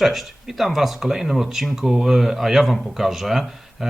Cześć, witam Was w kolejnym odcinku, e, a ja Wam pokażę e,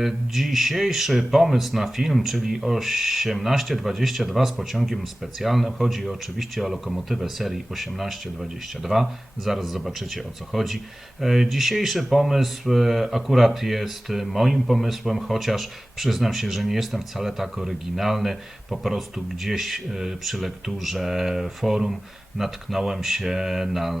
dzisiejszy pomysł na film, czyli 1822 z pociągiem specjalnym. Chodzi oczywiście o lokomotywę serii 1822. Zaraz zobaczycie o co chodzi. E, Dzisiejszy pomysł akurat jest moim pomysłem, chociaż przyznam się, że nie jestem wcale tak oryginalny. Po prostu gdzieś przy lekturze forum natknąłem się na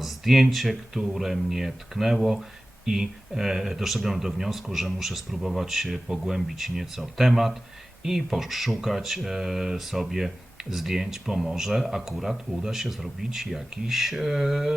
zdjęcie, które mnie tknęło i e, doszedłem do wniosku, że muszę spróbować pogłębić nieco temat i poszukać e, sobie zdjęć, bo może akurat uda się zrobić jakiś e,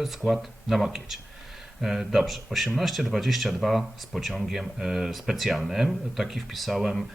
skład na makiecie. Dobrze, 1822 z pociągiem specjalnym. Taki wpisałem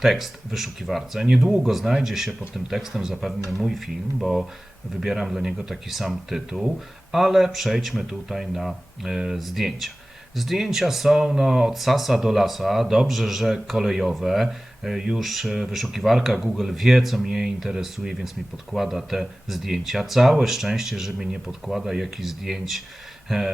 tekst w wyszukiwarce. Niedługo znajdzie się pod tym tekstem zapewne mój film, bo wybieram dla niego taki sam tytuł, ale przejdźmy tutaj na e, zdjęcia. Zdjęcia są no, od sasa do lasa. Dobrze, że kolejowe. E, Już e, wyszukiwarka Google wie, co mnie interesuje, więc mi podkłada te zdjęcia. Całe szczęście, że mi nie podkłada jakichś zdjęć e,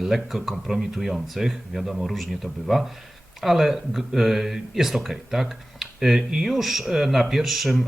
lekko kompromitujących. Wiadomo, różnie to bywa, ale e, jest ok, tak? E, I już e, na pierwszym,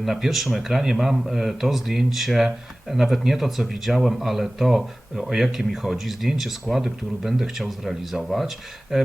na pierwszym ekranie mam to zdjęcie, nawet nie to, co widziałem, ale to, o jakie mi chodzi, zdjęcie składu, który będę chciał zrealizować.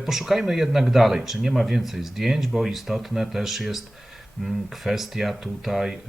Poszukajmy jednak dalej, czy nie ma więcej zdjęć, bo istotne też jest mm, kwestia tutaj,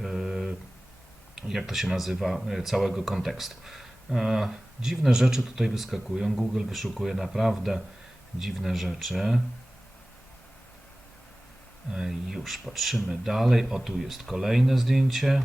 jak to się nazywa, całego kontekstu. Dziwne rzeczy tutaj wyskakują. Google wyszukuje naprawdę dziwne rzeczy. E, Już patrzymy dalej. O, tu jest kolejne zdjęcie.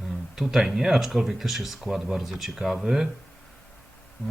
E, Tutaj nie, aczkolwiek też jest skład bardzo ciekawy.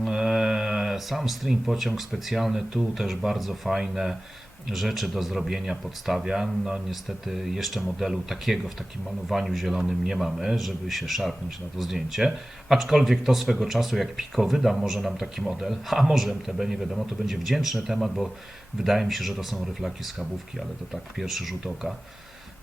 E, Sam string pociąg specjalny, tu też bardzo fajne rzeczy do zrobienia podstawia. No niestety jeszcze modelu takiego w takim malowaniu zielonym nie mamy, żeby się szarpnąć na to zdjęcie. Aczkolwiek to swego czasu jak Pico wyda może nam taki model, a może MTB, nie wiadomo, to będzie wdzięczny temat, bo wydaje mi się, że to są ryflaki z kabówki, ale to tak pierwszy rzut oka.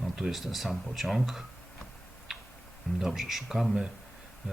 No tu jest ten sam pociąg. Dobrze, szukamy. Eee,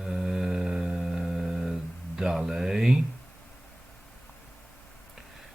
dalej.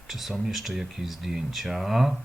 Czy są jeszcze jakieś zdjęcia?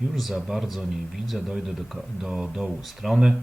Już za bardzo nie widzę. Dojdę do, do dołu strony.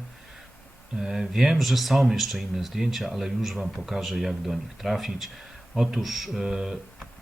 E, Wiem, że są jeszcze inne zdjęcia, ale już Wam pokażę, jak do nich trafić. Otóż e,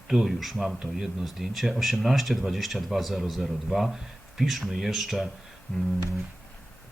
tu już mam to jedno zdjęcie. 1822002. Wpiszmy jeszcze mm,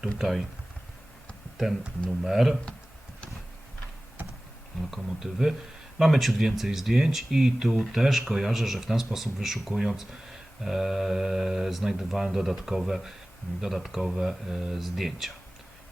tutaj ten numer lokomotywy. Mamy ciut więcej zdjęć i tu też kojarzę, że w ten sposób wyszukując e, znajdowałem dodatkowe, dodatkowe e, zdjęcia.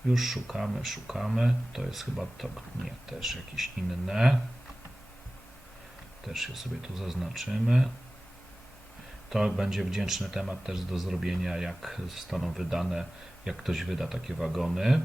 Już szukamy, szukamy. To jest chyba to, nie, też jakieś inne. Też je sobie tu zaznaczymy. To będzie wdzięczny temat też do zrobienia, jak zostaną wydane, jak ktoś wyda takie wagony.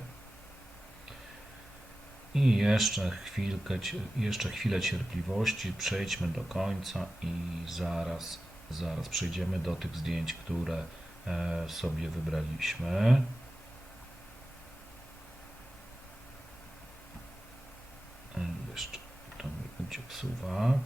I jeszcze chwilkę, jeszcze chwilę cierpliwości, przejdźmy do końca i zaraz, zaraz przejdziemy do tych zdjęć, które e, sobie wybraliśmy. E, Jeszcze to mi uciekł suwak.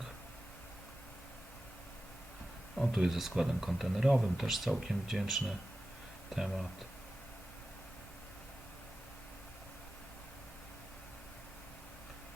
O, tu jest ze składem kontenerowym, też całkiem wdzięczny temat.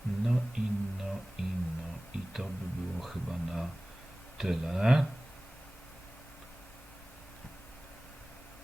No i no i no i to by było chyba na tyle.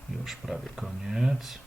Już prawie koniec.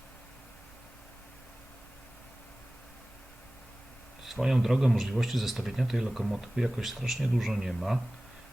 Swoją drogą możliwości zestawienia tej lokomotywy jakoś strasznie dużo nie ma.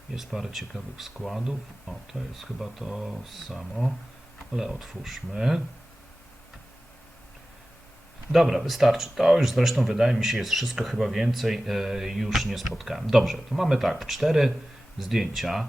Jest parę ciekawych składów. O, to jest chyba to samo, ale otwórzmy. Dobra, wystarczy. To już zresztą wydaje mi się jest wszystko chyba więcej e, już nie spotkałem. Dobrze, to mamy tak, cztery zdjęcia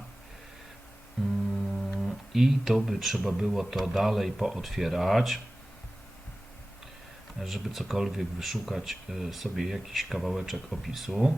Mm, i to by trzeba było to dalej pootwierać, żeby cokolwiek wyszukać e, sobie jakiś kawałeczek opisu.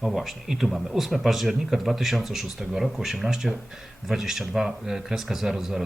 O właśnie, i tu mamy 8 października 2006 roku, 18.22 e, kreska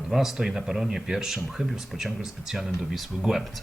002, stoi na peronie pierwszym chybił z pociągiem specjalnym do Wisły Głębce.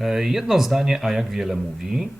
E, Jedno zdanie, a jak wiele mówi.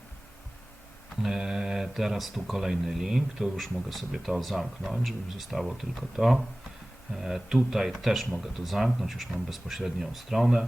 E, Teraz tu kolejny link, to już mogę sobie to zamknąć, żeby zostało tylko to. Tutaj też mogę to zamknąć, już mam bezpośrednią stronę.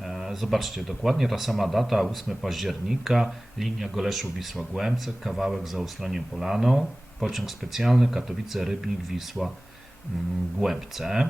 E, Zobaczcie, dokładnie ta sama data, 8 października, linia Goleszów-Wisła-Głębce, kawałek za Ustroniem Polaną, pociąg specjalny Katowice-Rybnik-Wisła-Głębce.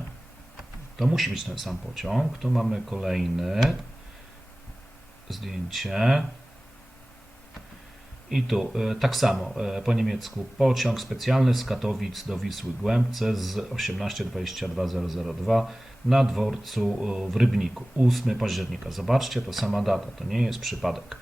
To musi być ten sam pociąg. Tu mamy kolejny zdjęcie. I tu e, tak samo e, po niemiecku pociąg specjalny z Katowic do Wisły Głębce z 18.22.002 na dworcu e, w Rybniku 8 października. Zobaczcie, to sama data, to nie jest przypadek.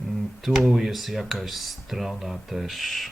Mm, Tu jest jakaś strona też.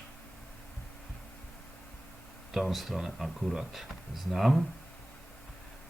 Tą stronę akurat znam.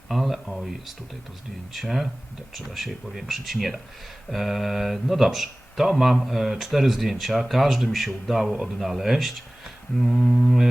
Ale o, jest tutaj to zdjęcie. Czy da się je powiększyć? Nie da. E, no dobrze. To mam e, cztery zdjęcia. Każdy mi się udało odnaleźć. Mm, e,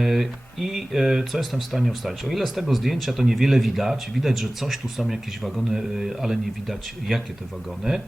I e, co jestem w stanie ustalić? O ile z tego zdjęcia to niewiele widać, widać, że coś tu są jakieś wagony, e, ale nie widać jakie te wagony.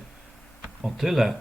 O tyle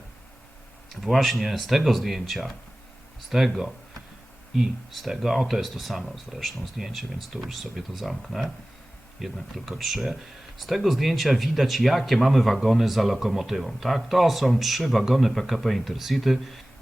właśnie z tego zdjęcia, z tego i z tego, o to jest to samo zresztą zdjęcie, więc tu już sobie to zamknę. Jednak tylko trzy. Z tego zdjęcia widać, jakie mamy wagony za lokomotywą. Tak? To są trzy wagony PKP Intercity.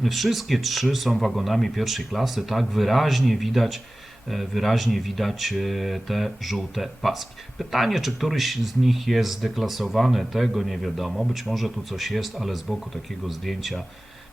Wszystkie trzy są wagonami pierwszej klasy. Tak? Wyraźnie widać, e, wyraźnie widać e, te żółte paski. Pytanie, czy któryś z nich jest zdeklasowany, tego nie wiadomo. Być może tu coś jest, ale z boku takiego zdjęcia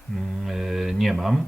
mm, e, nie mam.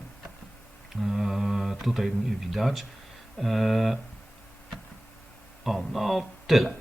Tutaj nie widać. O, no tyle.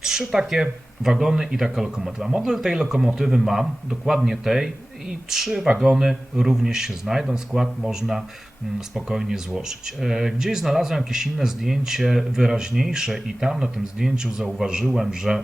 Trzy takie wagony i taka lokomotywa. Model tej lokomotywy mam, dokładnie tej, i trzy wagony również się znajdą. Skład można mm, spokojnie złożyć. E, Gdzieś znalazłem jakieś inne zdjęcie wyraźniejsze, i tam na tym zdjęciu zauważyłem, że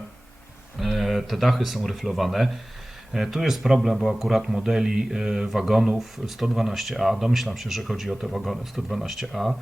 e, te dachy są ryflowane. E, Tu jest problem, bo akurat modeli e, wagonów 112A, domyślam się, że chodzi o te wagony 112A,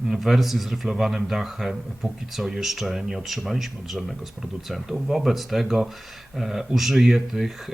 w wersji z ryflowanym dachem póki co jeszcze nie otrzymaliśmy od żadnego z producentów. Wobec tego e, użyję tych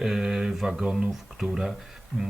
wagonów, które,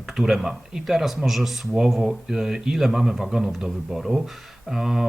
które mamy. I teraz może słowo, ile mamy wagonów do wyboru.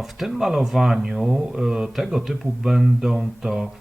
W tym malowaniu tego typu będą to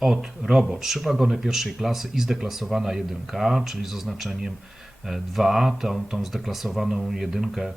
od Robo trzy wagony pierwszej klasy i zdeklasowana jedynka, czyli z oznaczeniem 2. Tą, tą zdeklasowaną jedynkę,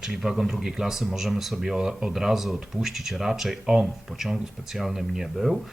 czyli wagon drugiej klasy, możemy sobie od razu odpuścić. Raczej on w pociągu specjalnym nie był.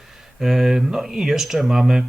E, No i jeszcze mamy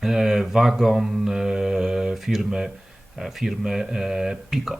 e, wagon e, firmy, e, firmy e, Pico.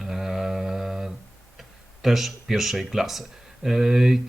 E, Też pierwszej klasy. E,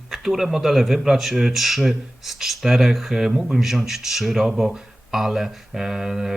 Które modele wybrać? E, Trzy z czterech. E, Mógłbym wziąć trzy Robo, ale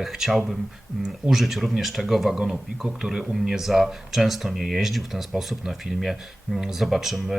chciałbym mm, użyć również tego wagonu Pico, który u mnie za często nie jeździł. W ten sposób na filmie mm, zobaczymy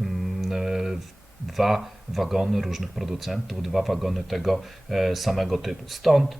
mm, dwa wagony różnych producentów, dwa wagony tego samego typu. Stąd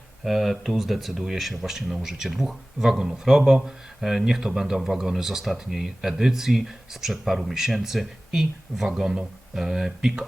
tu zdecyduję się właśnie na użycie dwóch wagonów Robo. E, Niech to będą wagony z ostatniej edycji, sprzed paru miesięcy i wagonu e, Pico.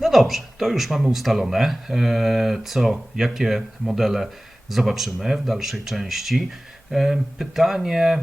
No dobrze, to już mamy ustalone, e, co, jakie modele zobaczymy w dalszej części. E, Pytanie,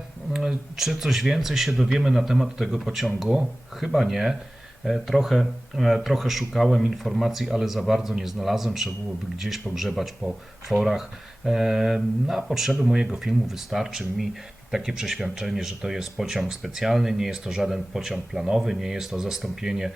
czy coś więcej się dowiemy na temat tego pociągu? Chyba nie. E, Trochę, e, trochę szukałem informacji, ale za bardzo nie znalazłem. Trzeba byłoby gdzieś pogrzebać po forach. E, Na potrzeby mojego filmu wystarczy mi takie przeświadczenie, że to jest pociąg specjalny, nie jest to żaden pociąg planowy, nie jest to zastąpienie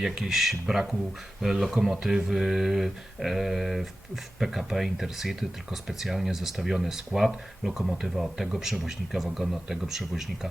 jakiejś braku lokomotywy w PKP Intercity, tylko specjalnie zestawiony skład, lokomotywa od tego przewoźnika, wagonu od tego przewoźnika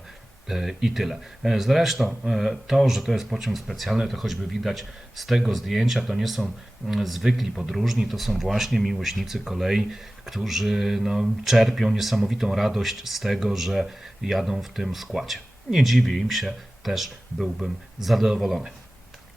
i tyle. E, Zresztą e, to, że to jest pociąg specjalny, to choćby widać z tego zdjęcia, to nie są mm, zwykli podróżni, to są właśnie miłośnicy kolei, którzy no, czerpią niesamowitą radość z tego, że jadą w tym składzie. Nie dziwię im się, też byłbym zadowolony.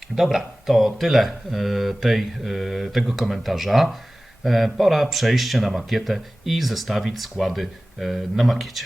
Dobra, to tyle e, tej, e, tego komentarza. E, Pora przejść na makietę i zestawić składy e, na makiecie.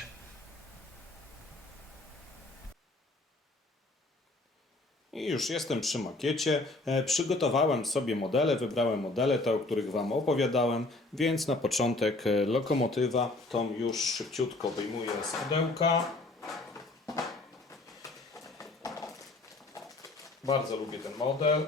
I już jestem przy makiecie. E, Przygotowałem sobie modele, wybrałem modele, te o których Wam opowiadałem, więc na początek e, lokomotywa. Tą już szybciutko wyjmuję z pudełka. Bardzo lubię ten model.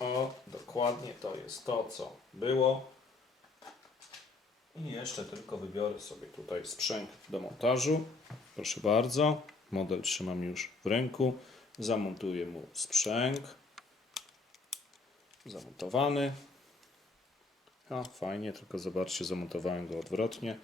O, dokładnie to jest to, co było. I jeszcze tylko wybiorę sobie tutaj sprzęg do montażu. Proszę bardzo. Model trzymam już w ręku. Zamontuję mu sprzęg. Zamontowany. A, fajnie, tylko zobaczcie, zamontowałem go odwrotnie.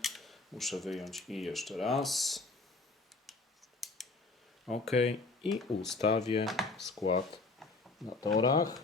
Muszę wyjąć i jeszcze raz. OK. I ustawię skład na torach.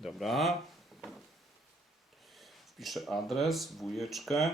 Dobra. Wpiszę adres, dwójeczkę.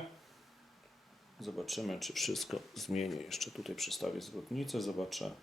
Zobaczymy, czy wszystko zmienię. Jeszcze tutaj przestawię zwrotnicę. Zobaczę,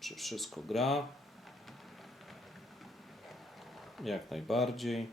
czy wszystko gra. Jak najbardziej.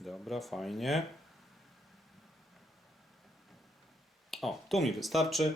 Dobra, fajnie. O, tu mi wystarczy.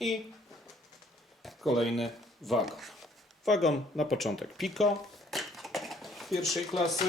I kolejny wagon. Wagon na początek Pico pierwszej klasy.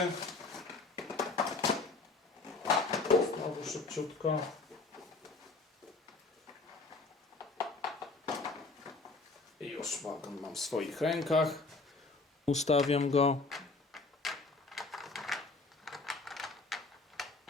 Szybciutko. I już wagon mam w swoich rękach. Ustawiam go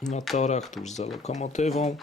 na torach, tuż za lokomotywą.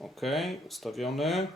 Ok, ustawiony.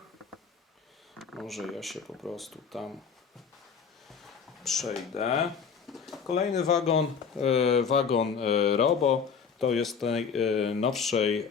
Może ja się po prostu tam przejdę. Kolejny wagon, e, wagon e, Robo. To jest tej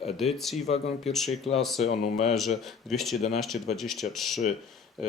e, edycji wagon pierwszej klasy o numerze 211 23 e,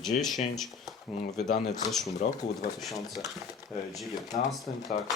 10 mm, wydany w zeszłym roku, w 2019. Tak,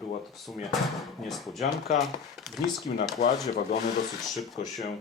była to w sumie niespodzianka. W niskim nakładzie wagony dosyć szybko się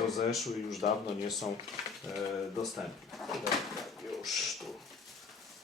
rozeszły i już dawno nie są dostępne. Już tu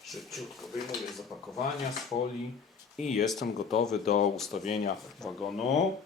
szybciutko wyjmuję z zapakowania, z folii i jestem gotowy do ustawienia wagonu.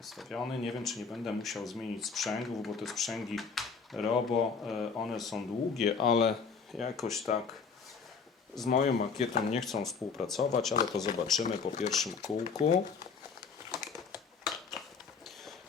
Ustawiony. Nie wiem, czy nie będę musiał zmienić sprzęgów, bo te sprzęgi Robo, e, one są długie, ale jakoś tak z moją makietą nie chcą współpracować, ale to zobaczymy po pierwszym kółku.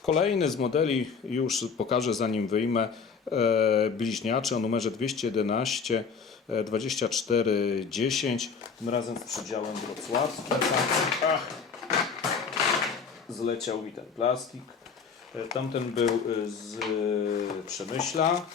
Kolejny z modeli już pokażę zanim wyjmę e, bliźniaczy o numerze 211 e, 24 10 tym razem z przedziałem wrocławskim. Ach, zleciał mi ten plastik. E, tamten był e, z Przemyśla.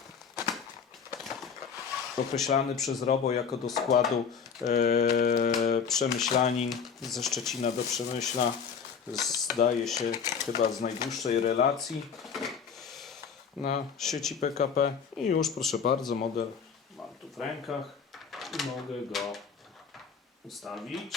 Określany przez Robo jako do składu e, Przemyślanin ze Szczecina do Przemyśla zdaje się chyba z najdłuższej relacji na sieci PKP i już proszę bardzo model mam tu w rękach i mogę go ustawić.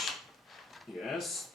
Jest.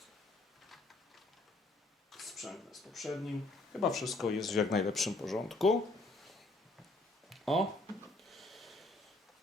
Sprzęgnę z poprzednim. Chyba wszystko jest w jak najlepszym porządku. O.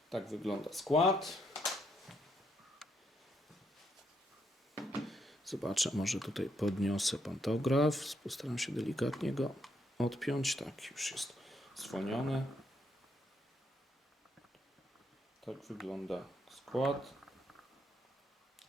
Tak wygląda skład. Zobaczę, może tutaj podniosę pantograf. Postaram się delikatnie go odpiąć. Tak, już jest zwolniony. Tak wygląda skład.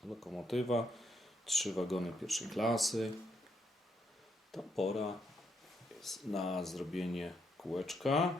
Lokomotywa. Trzy wagony pierwszej klasy. To pora jest na zrobienie kółeczka.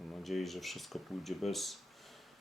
Mam nadzieję, że wszystko pójdzie bez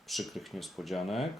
przykrych niespodzianek.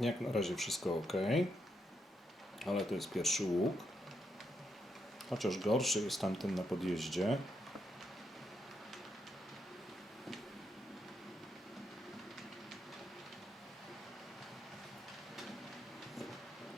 Jak na razie wszystko ok, ale to jest pierwszy łuk. Chociaż gorszy jest tamten na podjeździe.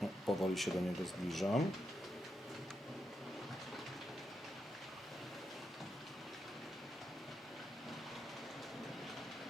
No, powoli się do niego zbliżam.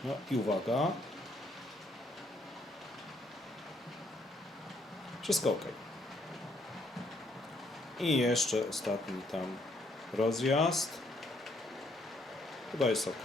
No i uwaga, Wszystko ok. I jeszcze ostatni tam rozjazd. Chyba jest ok.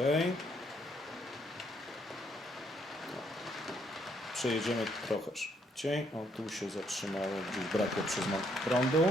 Przejedziemy trochę szybciej. O, tu się zatrzymało, gdzieś brakło przez prądu.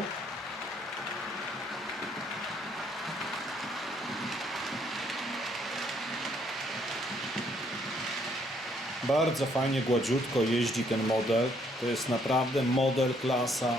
Bardzo fajnie, gładziutko jeździ ten model. To jest naprawdę model klasa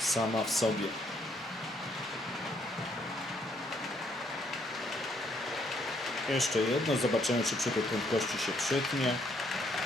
sama w sobie. Jeszcze jedno, zobaczymy czy przy tej prędkości się przytnie.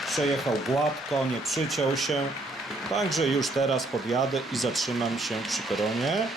Przejechał gładko, nie przyciął się. Także już teraz podjadę i zatrzymam się przy peronie.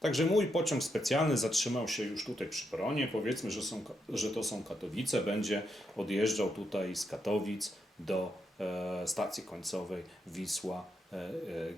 Także mój pociąg specjalny zatrzymał się już tutaj przy peronie. Powiedzmy, że, są, że to są Katowice. Będzie odjeżdżał tutaj z Katowic do e, stacji końcowej Wisła e, e,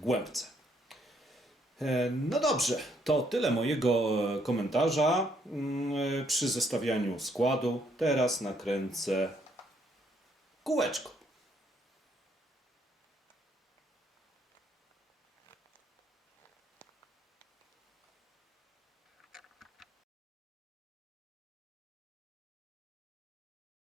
Głębce. E, No dobrze, to tyle mojego e, komentarza mm, e, przy zestawianiu składu. Teraz nakręcę kółeczko.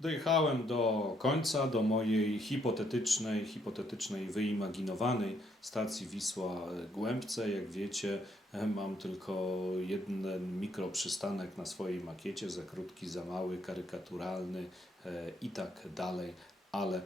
Dojechałem do końca, do mojej hipotetycznej, hipotetycznej, wyimaginowanej stacji Wisła Głębce. Jak wiecie, mam tylko jeden mikroprzystanek na swojej makiecie, za krótki, za mały, karykaturalny e, i tak dalej. Ale e, e,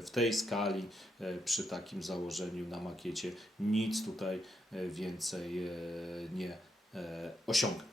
w tej skali, przy takim założeniu na makiecie, nic tutaj więcej nie osiągnę.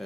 E,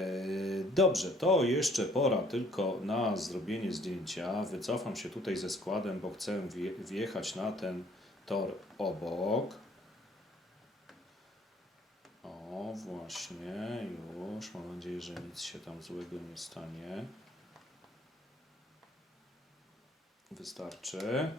Dobrze, to jeszcze pora tylko na zrobienie zdjęcia. Wycofam się tutaj ze składem, bo chcę wje- wjechać na ten tor obok. O, właśnie, już. Mam nadzieję, że nic się tam złego nie stanie. Wystarczy.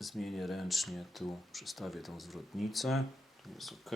Zmienię ręcznie tu, przestawię tą zwrotnicę. Tu jest ok.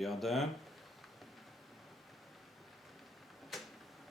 Objadę.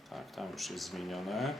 Tak, tam już jest zmienione.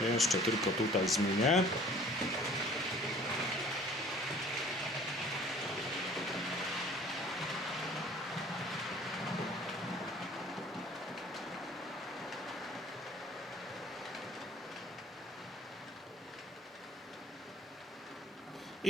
Jeszcze tylko tutaj zmienię.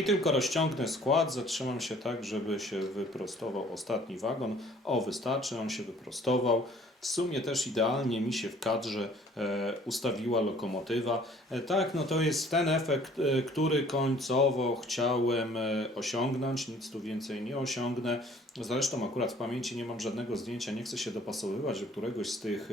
Tylko rozciągnę skład, zatrzymam się tak, żeby się wyprostował ostatni wagon. O, wystarczy, on się wyprostował. W sumie też idealnie mi się w kadrze e, ustawiła lokomotywa. E, tak, no to jest ten efekt, e, który końcowo chciałem osiągnąć. Nic tu więcej nie osiągnę. Zresztą akurat w pamięci nie mam żadnego zdjęcia, nie chcę się dopasowywać do któregoś z tych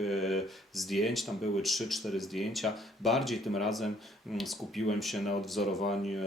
zdjęć. Tam były 3-4 zdjęcia. Bardziej tym razem mm, skupiłem się na odwzorowaniu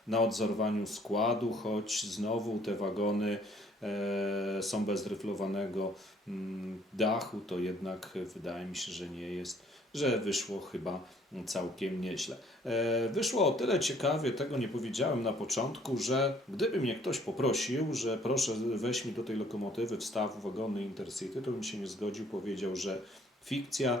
na odzorowaniu składu, choć znowu te wagony e, są bez ryflowanego mm, dachu, to jednak wydaje mi się, że nie jest, że wyszło chyba całkiem nieźle. E, wyszło o tyle ciekawie, tego nie powiedziałem na początku, że gdyby mnie ktoś poprosił, że proszę weź mi do tej lokomotywy wstaw wagony Intercity, to bym się nie zgodził, powiedział, że fikcja,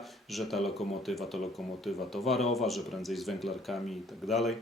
że ta lokomotywa to lokomotywa towarowa, że prędzej z węglarkami i tak dalej,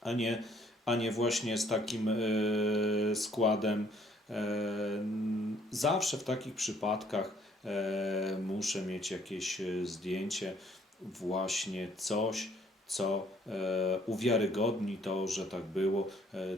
a nie a nie właśnie z takim e, składem. E, zawsze w takich przypadkach e, muszę mieć jakieś zdjęcie, właśnie coś, co uwiarygodni to, że tak było.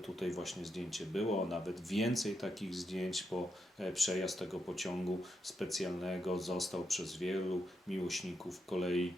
Tutaj właśnie zdjęcie było, nawet więcej takich zdjęć, bo przejazd tego pociągu specjalnego został przez wielu miłośników kolei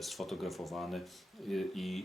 sfotografowany i,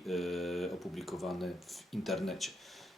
e, opublikowany w internecie.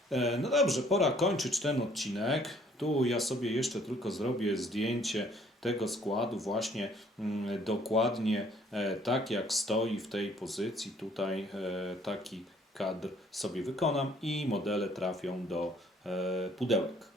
E, No dobrze, pora kończyć ten odcinek. Tu ja sobie jeszcze tylko zrobię zdjęcie tego składu właśnie mm, dokładnie e, tak jak stoi w tej pozycji. Tutaj e, taki kadr sobie wykonam i modele trafią do e, pudełek.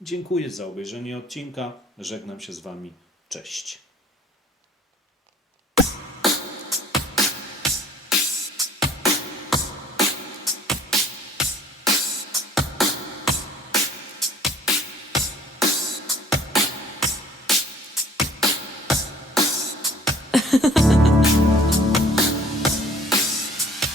Dziękuję za obejrzenie odcinka. Żegnam się z Wami. Cześć.